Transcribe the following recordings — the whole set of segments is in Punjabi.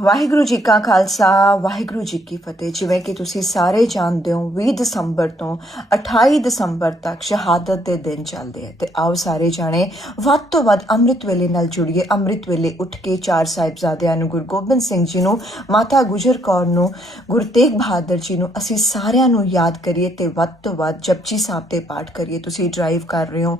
ਵਾਹਿਗੁਰੂ ਜੀ ਕਾ ਖਾਲਸਾ, ਵਾਹਿਗੁਰੂ ਜੀ ਕੀ ਫਤਿਹ। ਜਿਵੇਂ ਕਿ ਤੁਸੀਂ ਸਾਰੇ ਜਾਣਦੇ ਹੋ 20 ਦਸੰਬਰ ਤੋਂ 28 ਦਸੰਬਰ ਤੱਕ ਸ਼ਹਾਦਤ ਦੇ ਦਿਨ ਚੱਲਦੇ ਆ। ਤੇ ਆਓ ਸਾਰੇ ਜਾਣੇ ਵੱਧ ਤੋਂ ਵੱਧ ਅੰਮ੍ਰਿਤ ਵੇਲੇ ਨਾਲ ਜੁੜੀਏ। ਅੰਮ੍ਰਿਤ ਵੇਲੇ ਉੱਠ ਕੇ ਚਾਰ ਸਾਹਿਬਜ਼ਾਦਿਆਂ ਨੂੰ, ਗੁਰੂ ਗੋਬਿੰਦ ਸਿੰਘ ਜੀ ਨੂੰ, ਮਾਤਾ ਗੁਜਰ ਕੌਰ ਨੂੰ, ਗੁਰੂ ਤੇਗ ਬਹਾਦਰ ਜੀ ਨੂੰ ਅਸੀਂ ਸਾਰਿਆਂ ਨੂੰ ਯਾਦ ਕਰੀਏ ਤੇ ਵੱਧ ਤੋਂ ਵੱਧ ਜਪਜੀ ਸਾਹਿਬ 'ਤੇ ਪਾਠ ਕਰੀਏ। ਤੁਸੀਂ ਡਰਾਈਵ ਕਰ ਰਹੇ ਹੋ,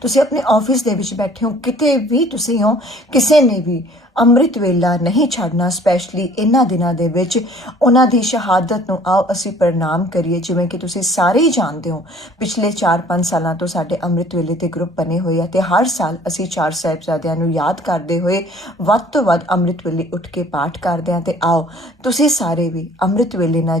ਤੁਸੀਂ ਆਪਣੇ ਆਫਿਸ ਦੇ ਵਿੱਚ ਬੈਠੇ ਹੋ, ਕਿਤੇ ਵੀ ਤੁਸੀਂ ਹੋ, ਕਿਸੇ ਨੇ ਵੀ ਅੰਮ੍ਰਿਤ ਵੇਲਾ ਨਹੀਂ ਛੱਡਣਾ ਸਪੈਸ਼ਲੀ ਇਹਨਾਂ ਦਿਨਾਂ ਦੇ ਵਿੱਚ ਉਹਨਾਂ ਦੀ ਸ਼ਹਾਦਤ ਨੂੰ ਆਓ, ਅਸੀਂ ਪ੍ਰਣਾਮ ਕਰੀਏ, ਜਿਵੇਂ ਕਿ ਤੁਸੀਂ ਸਾਰੇ ਹੀ ਜਾਣਦੇ ਹੋ। ਪਿਛਲੇ 4-5 ਸਾਲਾਂ ਤੋਂ ਸਾਡੇ ਅੰਮ੍ਰਿਤ ਵੇਲੇ ਦੇ ਗਰੁੱਪ ਬਣੇ ਹੋਏ ਆ ਤੇ ਹਰ ਸਾਲ ਅਸੀਂ ਚਾਰ ਸਾਹਿਬਜ਼ਾਦਿਆਂ ਨੂੰ ਯਾਦ ਕਰਦੇ ਹੋਏ ਵੱਧ ਤੋਂ ਵੱਧ ਅੰਮ੍ਰਿਤ ਵੇਲੇ ਉੱਠ ਕੇ ਪਾਠ ਕਰਦੇ ਹਾਂ ਤੇ ਆਓ, ਤੁਸੀਂ ਸਾਰੇ ਵੀ ਅੰਮ੍ਰਿਤ ਵੇਲੇ ਨਾਲ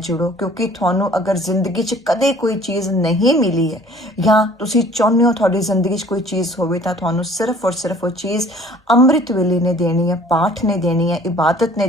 ਜੁੜੋ, ਕਿਉਂਕਿ ਤੁਹਾਨੂੰ ਅਗਰ ਜ਼ਿੰਦਗੀ 'ਚ ਕਦੇ ਕੋਈ ਚੀਜ਼ ਨਹੀਂ ਮਿਲੀ ਹੈ ਜਾਂ ਤੁਸੀਂ ਚਾਹੁੰਦੇ ਹੋ ਤੁਹਾਡੀ ਜ਼ਿੰਦਗੀ 'ਚ ਕੋਈ ਚੀਜ਼ ਹੋਵੇ ਤਾਂ ਤੁਹਾਨੂੰ ਸਿਰਫ ਔਰ ਸਿਰਫ ਉਹ ਚੀਜ਼ ਅੰਮ੍ਰਿਤ ਵੇਲੇ ਨੇ ਦੇਣੀ ਹੈ ਪਾਠ ਨੇ ਦੇਣੀ ਹੈ ਇਬਾਦਤ ਨੇ